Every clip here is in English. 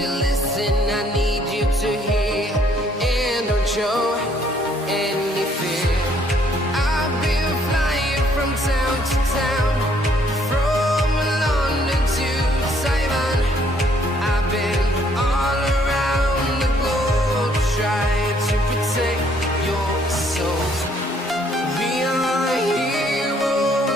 you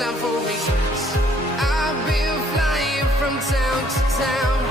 time for weeks. I've been flying from town to town.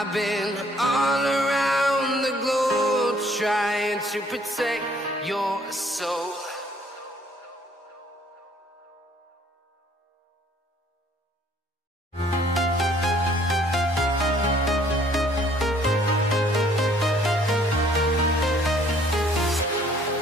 I've been all around the globe trying to protect your soul.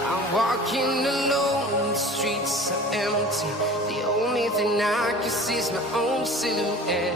I'm walking the lonely streets are empty. The only thing I can see is my own silhouette.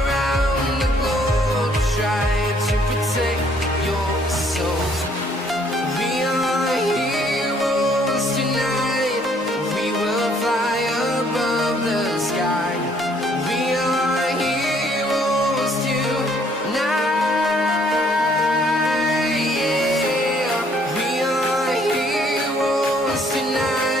night.